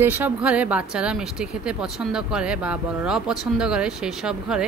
যেসব ঘরে বাচ্চারা মিষ্টি খেতে পছন্দ করে বা বড়রাও পছন্দ করে সেই সব ঘরে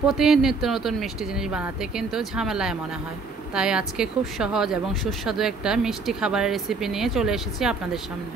প্রতিদিন নিত্য নতুন মিষ্টি জিনিস বানাতে কিন্তু ঝামেলায় মনে হয়। তাই আজকে খুব সহজ এবং সুস্বাদু একটা মিষ্টি খাবারের রেসিপি নিয়ে চলে এসেছি আপনাদের সামনে।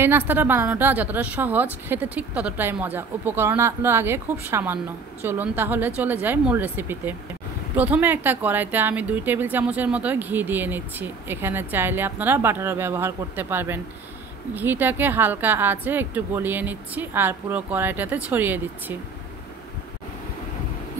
এই নাস্তাটা বানানোটা যতটা সহজ, খেতে ঠিক ততটাই মজা। উপকরণ আগে খুব সামান্য। চলুন তাহলে চলে যাই মূল রেসিপিতে প্রথমে একটা কড়াইতে আমি দুই টেবিল চামচের মতো ঘি দিয়ে নিচ্ছি। এখানে চাইলে আপনারা বাটারও ব্যবহার করতে পারবেন। ঘিটাকে হালকা আঁচে একটু গলিয়ে নিচ্ছি আর পুরো কড়াইটাতে ছড়িয়ে দিচ্ছি।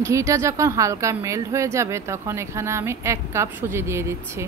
ঘিটা যখন হালকা মেল্ট হয়ে যাবে, তখন এখানে আমি এক কাপ সুজি দিয়ে দিচ্ছি।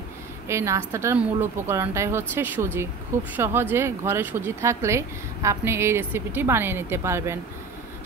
এই নাস্তাটার মূল উপকরণটাই হচ্ছে সুজি। খুব সহজে ঘরে সুজি থাকলে আপনি এই রেসিপিটি বানিয়ে নিতে পারবেন।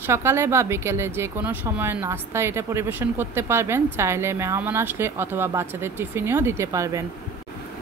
সকালে বা বিকেলে যে কোনো সময় নাস্তা এটা পরিবেশন করতে পারবেন। চাইলে মেহমান আসলে অথবা বাচ্চাদের টিফিনেও দিতে পারবেন।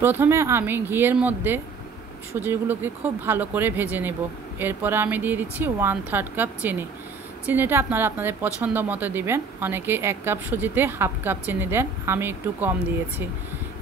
প্রথমে আমি ঘিয়ের মধ্যে সুজিগুলোকে খুব ভালো করে ভেজে নেব। এরপরে আমি দিয়ে দিচ্ছি ওয়ান থার্ড কাপ চিনি। চিনিটা আপনারা আপনাদের পছন্দ মতো দিবেন। অনেকে এক কাপ সুজিতে হাফ কাপ চিনি দেন, আমি একটু কম দিয়েছি।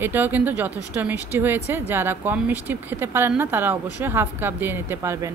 এটাও কিন্তু যথেষ্ট মিষ্টি হয়েছে। যারা কম মিষ্টি খেতে পারেন না, তারা অবশ্যই হাফ কাপ দিয়ে নিতে পারবেন।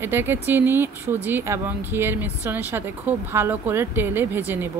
এটাকে চিনি, সুজি এবং ঘিয়ের মিশ্রণের সাথে খুব ভালো করে তেলে ভেজে নেব।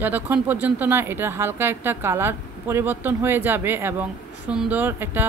যতক্ষণ পর্যন্ত না এটা হালকা একটা কালার পরিবর্তন হয়ে যাবে এবং সুন্দর একটা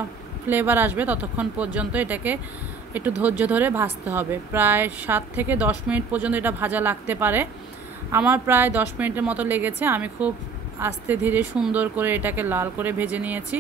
ফ্লেভার আসবে ততক্ষণ পর্যন্ত এটাকে একটু ধৈর্য ধরে ভাজতে হবে। প্রায় সাত থেকে দশ মিনিট পর্যন্ত এটা ভাজা লাগতে পারে। আমার প্রায় দশ মিনিটের মতো লেগেছে। আমি খুব আস্তে ধীরে সুন্দর করে এটাকে লাল করে ভেজে নিয়েছি।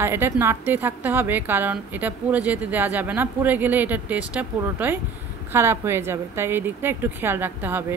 আর এটা নাড়তেই থাকতে হবে, কারণ এটা পুড়ে যেতে দেওয়া যাবে না। পুড়ে গেলে এটার টেস্টটা পুরোটাই খারাপ হয়ে যাবে। তাই এই দিকটা একটু খেয়াল রাখতে হবে।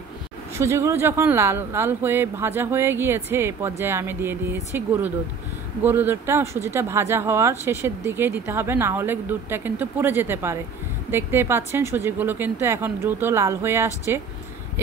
সুজিগুলো যখন লাল লাল হয়ে, ভাজা হয়ে গিয়েছে এই পর্যায়ে আমি দিয়ে দিয়েছি গরু দুধ। গরু দুধটা, সুজিটা ভাজা হওয়ার শেষের দিকেই দিতে হবে, না হলে দুধটা কিন্তু পুড়ে যেতে পারে। দেখতেই পাচ্ছেন, সুজিগুলো কিন্তু এখন দ্রুত লাল হয়ে আসছে।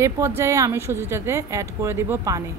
এ পর্যায়ে আমি সুজিটাতে অ্যাড করে দিব পানি।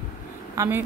আমি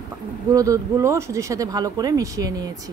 গুঁড়ো দুধগুলো সুজির সাথে ভালো করে মিশিয়ে নিয়েছি।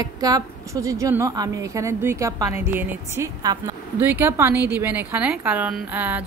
এক কাপ সুজির জন্য আমি এখানে দুই কাপ পানি দিয়ে নিচ্ছি। আপনার দুই কাপ পানি দিবেন এখানে, কারণ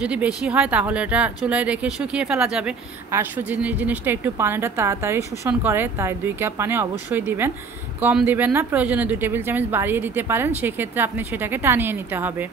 যদি বেশি হয় তাহলে এটা চুলায় রেখে শুকিয়ে ফেলা যাবে। আর সুজি জিনিসটা একটু পানিটা তাড়াতাড়ি শোষণ করে, তাই দুই কাপ পানি অবশ্যই দিবেন। কম দিবেন না, প্রয়োজনে দুই টেবিল চামচ বাড়িয়ে দিতে পারেন, সেক্ষেত্রে আপনি সেটাকে টানিয়ে নিতে হবে।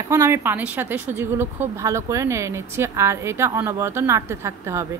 এখন আমি পানির সাথে সুজিগুলো খুব ভালো করে নেড়ে নিচ্ছি, আর এটা অনবরত নাড়তে থাকতে হবে।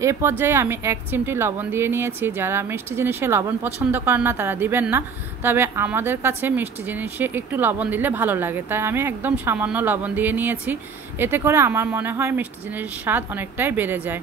এ পর্যায়ে আমি এক চিমটি লবণ দিয়ে নিয়েছি। যারা মিষ্টি জিনিসে লবণ পছন্দ করেন না, তারা দিবেন না। তবে আমাদের কাছে মিষ্টি জিনিসে একটু লবণ দিলে ভালো লাগে। তাই আমি একদম সামান্য লবণ দিয়ে নিয়েছি। এতে করে আমার মনে হয় মিষ্টি জিনিসের স্বাদ অনেকটাই বেড়ে যায়।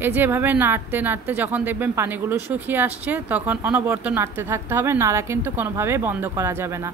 এই যে এভাবে নাড়তে নাড়তে যখন দেখবেন পানিগুলো শুকিয়ে আসছে, তখন অনবর্ত নাড়তে থাকতে হবে। নাড়া কিন্তু কোনোভাবেই বন্ধ করা যাবে না।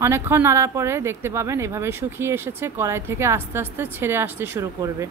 অনেকক্ষণ নাড়ার পরে দেখতে পাবেন এভাবে শুকিয়ে এসেছে, কড়াই থেকে আস্তে আস্তে ছেড়ে আসতে শুরু করবে।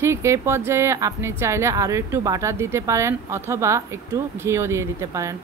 ঠিক এই পর্যায়ে আপনি চাইলে আরও একটু বাটার দিতে পারেন অথবা একটু ঘিও দিয়ে দিতে পারেন।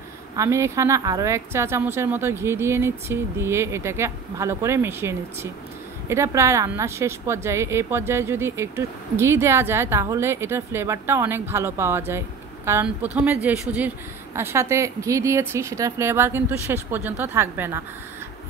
আমি এখানে আরও এক চা চামচের মতো ঘি দিয়ে নিচ্ছি, দিয়ে এটাকে ভালো করে মিশিয়ে নিচ্ছি। এটা প্রায় রান্নার শেষ পর্যায়ে। এই পর্যায়ে যদি একটু ঘি দেওয়া যায়, তাহলে এটার ফ্লেভারটা অনেক ভালো পাওয়া যায়। কারণ প্রথমে যে সুজির সাথে ঘি দিয়েছি, সেটার ফ্লেভার কিন্তু শেষ পর্যন্ত থাকবে না।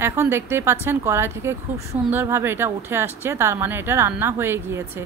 এখন দেখতেই পাচ্ছেন কড়াই থেকে খুব সুন্দরভাবে এটা উঠে আসছে, তার মানে এটা রান্না হয়ে গিয়েছে।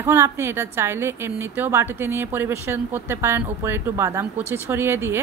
এখন আপনি এটা চাইলে এমনিতেও বাটিতে নিয়ে পরিবেশন করতে পারেন, উপরে একটু বাদাম কুচি ছড়িয়ে দিয়ে,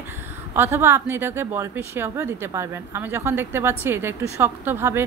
অথবা আপনি এটাকে বরফি শেপেও দিতে পারবেন। আমি যখন দেখতে পাচ্ছি এটা একটু শক্তভাবে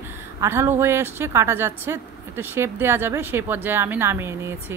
আঠালো হয়ে এসছে, কাটা যাচ্ছে, একটা শেপ দেওয়া যাবে, সেই পর্যায়ে আমি নামিয়ে নিয়েছি।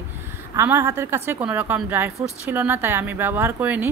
আমার হাতের কাছে কোনো রকম ড্রাই ফ্রুটস ছিল না, তাই আমি ব্যবহার করিনি।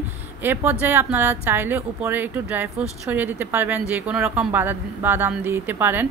এ পর্যায়ে আপনারা চাইলে উপরে একটু ড্রাই ফ্রুটস ছড়িয়ে দিতে পারবেন, যে কোনো রকম বাদাম বাদাম দিতে পারেন,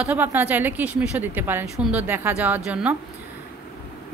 অথবা আপনারা চাইলে কিশমিশও দিতে পারেন সুন্দর দেখা যাওয়ার জন্য।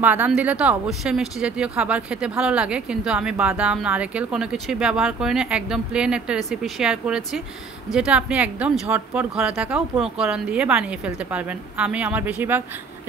বাদাম দিলে তো অবশ্যই মিষ্টি জাতীয় খাবার খেতে ভালো লাগে, কিন্তু আমি বাদাম, নারকেল কোনো কিছুই ব্যবহার করিনি, একদম প্লেন একটা রেসিপি শেয়ার করেছি, যেটা আপনি একদম ঝটপট ঘরে থাকা উপকরণ দিয়ে বানিয়ে ফেলতে পারবেন। আমি আমার বেশিরভাগ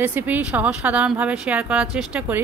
রেসিপি সহজ সাধারণভাবে শেয়ার করার চেষ্টা করি।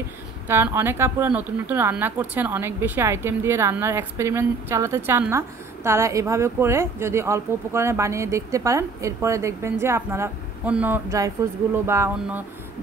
কারণ অনেক আপুরা নতুন নতুন রান্না করছেন, অনেক বেশি আইটেম দিয়ে রান্নার এক্সপেরিমেন্ট চালাতে চান না। তারা এভাবে করে যদি অল্প উপকরণে বানিয়ে দেখতে পারেন, এরপরে দেখবেন যে আপনারা অন্য ড্রাই ফ্রুটসগুলো বা অন্য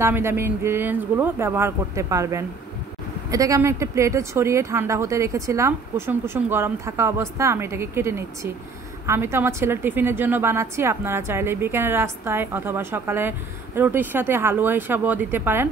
দামি দামি ইনগ্রিডিয়েন্টসগুলো ব্যবহার করতে পারবেন। এটাকে আমি একটা প্লেটে ছড়িয়ে ঠান্ডা হতে রেখেছিলাম। কুসুম কুসুম গরম থাকা অবস্থা আমি এটাকে কেটে নিচ্ছি। আমি তো আমার ছেলের টিফিনের জন্য বানাচ্ছি, আপনারা চাইলে বিকেলের রাস্তায় অথবা সকালে রুটির সাথে হালুয়া হিসাবেও দিতে পারেন।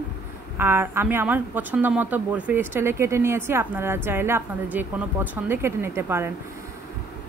আর আমি আমার পছন্দ মতো বরফির স্টাইলে কেটে নিয়েছি। আপনারা চাইলে আপনাদের যে কোনো পছন্দে কেটে নিতে পারেন।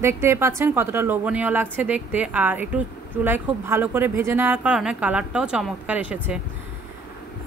দেখতে পাচ্ছেন কতটা লোভনীয় লাগছে দেখতে। আর একটু চুলায় খুব ভালো করে ভেজে নেওয়ার কারণে কালারটাও চমৎকার এসেছে।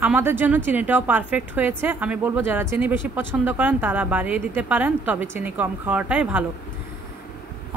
আমাদের জন্য চিনিটাও পারফেক্ট হয়েছে। আমি বলব, যারা চিনি বেশি পছন্দ করেন, তারা বাড়িয়ে দিতে পারেন, তবে চিনি কম খাওয়াটাই ভালো।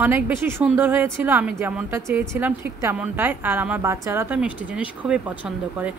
অনেক বেশি সুন্দর হয়েছিল, আমি যেমনটা চেয়েছিলাম ঠিক তেমনটাই। আর আমার বাচ্চারা তো মিষ্টি জিনিস খুবই পছন্দ করে।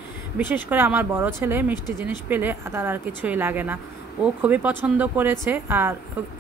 বিশেষ করে আমার বড় ছেলে মিষ্টি জিনিস পেলে তার আর কিছুই লাগে না। ও খুবই পছন্দ করেছে আর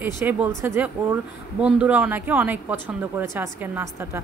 এসে বলছে যে ওর বন্ধুরাও নাকি অনেক পছন্দ করেছে আজকের নাস্তাটা।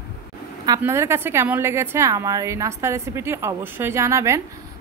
আপনাদের কাছে কেমন লেগেছে আমার এই নাস্তা রেসিপিটি অবশ্যই জানাবেন।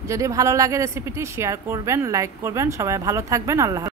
যদি ভালো লাগে রেসিপিটি শেয়ার করবেন, লাইক করবেন। সবাই ভালো থাকবেন। আল্লাহ